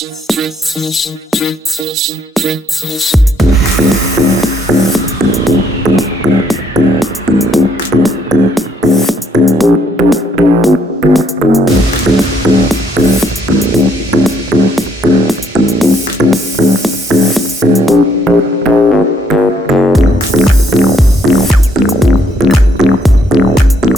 Transmission, transmission, transmission, transmission.